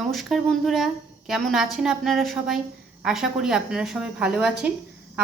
নমস্কার বন্ধুরা, কেমন আছেন আপনারা সবাই? আশা করি আপনারা সবাই ভালো আছেন,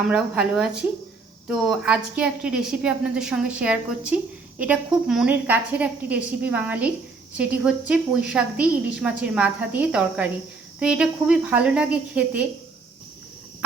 আমরাও ভালো আছি। তো আজকে একটি রেসিপি আপনাদের সঙ্গে শেয়ার করছি। এটা খুব মনের কাছের একটি রেসিপি বাঙালির। সেটি হচ্ছে পুঁই শাক দিয়ে ইলিশ মাছের মাথা দিয়ে তরকারি। তো এটা খুবই ভালো লাগে খেতে।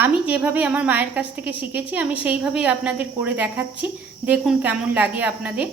আমি যেভাবে আমার মায়ের কাছ থেকে শিখেছি, আমি সেইভাবেই আপনাদের করে দেখাচ্ছি। দেখুন কেমন লাগে আপনাদের।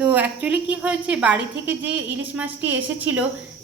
তো অ্যাকচুয়ালি কি হয়েছে, বাড়ি থেকে যে ইলিশ মাছটি এসেছিল,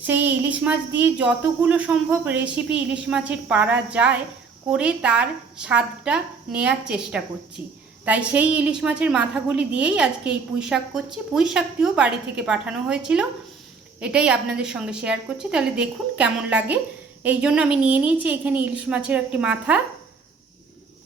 সেই ইলিশ মাছ দিয়ে যতগুলো সম্ভব রেসিপি ইলিশ মাছের পারা যায় করে তার স্বাদটা নেয়ার চেষ্টা করছি। তাই সেই ইলিশ মাছের মাথাগুলি দিয়েই আজকে এই পুঁই শাক করছি। পুঁই শাকটিও বাড়ি থেকে পাঠানো হয়েছিল। এটাই আপনাদের সঙ্গে শেয়ার করছি। তাহলে দেখুন কেমন লাগে। এই জন্য আমি নিয়ে নিয়েছি এখানে ইলিশ মাছের একটি মাথা।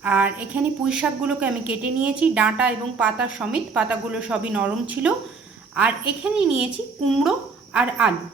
আর এখানে পুঁই শাকগুলোকে আমি কেটে নিয়েছি, ডাঁটা এবং পাতা সমেত, পাতাগুলো সবই নরম ছিল। আর এখানে নিয়েছি কুমড়ো আর আলু।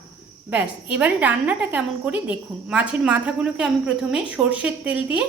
ব্যাস, এবারে রান্নাটা কেমন করি দেখুন। মাছের মাথাগুলোকে আমি প্রথমে সর্ষের তেল দিয়ে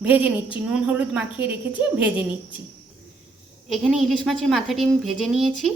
ভেজে নিচ্ছি। নুন, হলুদ মাখিয়ে রেখেছি, ভেজে নিচ্ছি। এখানে ইলিশ মাছের মাথাটি আমি ভেজে নিয়েছি।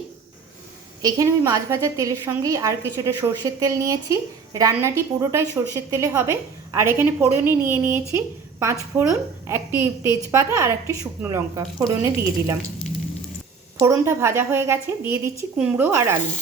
এখানে আমি মাছ ভাজার তেলের সঙ্গেই আর কিছুটা সর্ষের তেল নিয়েছি। রান্নাটি পুরোটাই সর্ষের তেলে হবে। আর এখানে ফোড়নে নিয়ে নিয়েছি পাঁচ ফোড়ন, একটি তেজপাতা আর একটি শুকনো লঙ্কা। ফোড়নে দিয়ে দিলাম। ফোড়নটা ভাজা হয়ে গেছে, দিয়ে দিচ্ছি কুমড়ো আর আলু।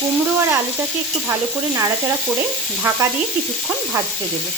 কুমড়ো আর আলুটাকে একটু ভালো করে নাড়াচাড়া করে ঢাকা দিয়ে কিছুক্ষণ ভাজতে দেবো।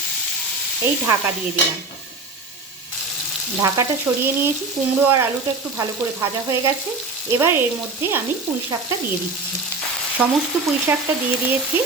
এই ঢাকা দিয়ে দিলাম। ঢাকাটা সরিয়ে নিয়েছি। কুমড়ো আর আলুটা একটু ভালো করে ভাজা হয়ে গেছে। এবার এর মধ্যে আমি পুঁই শাকটা দিয়ে দিচ্ছি। সমস্ত পুঁই শাকটা দিয়ে দিয়েছি।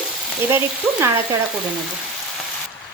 এবার একটু নাড়াচাড়া করে নেব।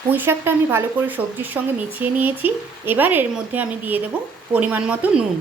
পুঁই শাকটা আমি ভালো করে সবজির সঙ্গে মিছিয়ে নিয়েছি। এবার এর মধ্যে আমি দিয়ে দেব পরিমাণ মতো নুন।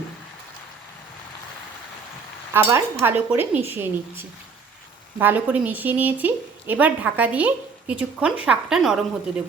আবার ভালো করে মিশিয়ে নিচ্ছি। ভালো করে মিশিয়ে নিয়েছি। এবার ঢাকা দিয়ে কিছুক্ষণ শাকটা নরম হতে দেব।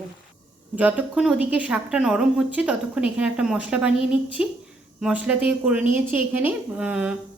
যতক্ষণ ওদিকে শাকটা নরম হচ্ছে, ততক্ষণ এখানে একটা মশলা বানিয়ে নিচ্ছি। মশলা থেকে করে নিয়েছি এখানে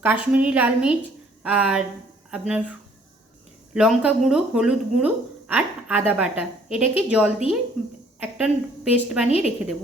কাশ্মীরি লাল মির্চ আর আপনার লঙ্কা গুঁড়ো, হলুদ গুঁড়ো আর আদা বাটা। এটাকে জল দিয়ে একটা পেস্ট বানিয়ে রেখে দেব।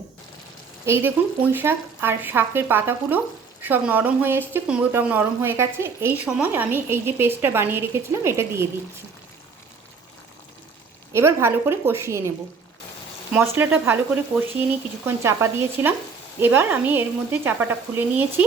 এই দেখুন পুঁই শাক আর শাকের পাতাগুলো সব নরম হয়ে এসছে, কুমড়োটাও নরম হয়ে গেছে। এই সময় আমি এই যে পেস্টটা বানিয়ে রেখেছিলাম, এটা দিয়ে দিচ্ছি। এবার ভালো করে কষিয়ে নেব। মশলাটা ভালো করে কষিয়ে নিয়ে কিছুক্ষণ চাপা দিয়েছিলাম। এবার আমি এর মধ্যে চাপাটা খুলে নিয়েছি।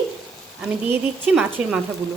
আমি দিয়ে দিচ্ছি মাছের মাথাগুলো।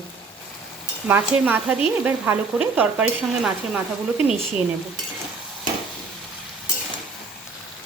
মাছের মাথা দিয়ে এবার ভালো করে তরকারির সঙ্গে মাছের মাথাগুলোকে মিশিয়ে নেব।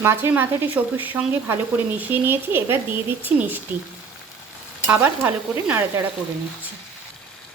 মাছের মাথাটি সবুজ সঙ্গে ভালো করে মিশিয়ে নিয়েছি, এবার দিয়ে দিচ্ছি মিষ্টি। আবার ভালো করে নাড়াচাড়া করে নিচ্ছি।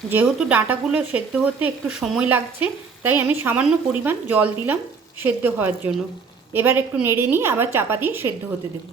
যেহেতু ডাঁটাগুলো সেদ্ধ হতে একটু সময় লাগছে, তাই আমি সামান্য পরিমাণ জল দিলাম সেদ্ধ হওয়ার জন্য। এবার একটু নেড়ে নিয়ে আবার চাপা দিয়ে সেদ্ধ হতে দেব।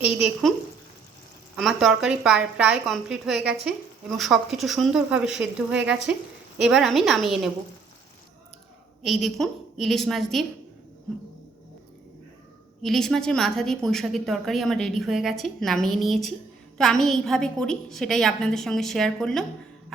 এই দেখুন, আমার তরকারি প্রায় প্রায় কমপ্লিট হয়ে গেছে। এবং সব কিছু সুন্দরভাবে সেদ্ধ হয়ে গেছে। এবার আমি নামিয়ে নেব। এই দেখুন, ইলিশ মাছ দিয়ে ইলিশ মাছের মাথা দিয়ে পুঁই শাকের তরকারি আমার রেডি হয়ে গেছে, নামিয়ে নিয়েছি। তো আমি এইভাবে করি, সেটাই আপনাদের সঙ্গে শেয়ার করলাম।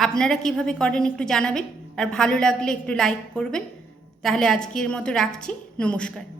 আপনারা কীভাবে করেন একটু জানাবেন, আর ভালো লাগলে একটু লাইক করবেন। তাহলে আজকের মতো রাখছি, নমস্কার।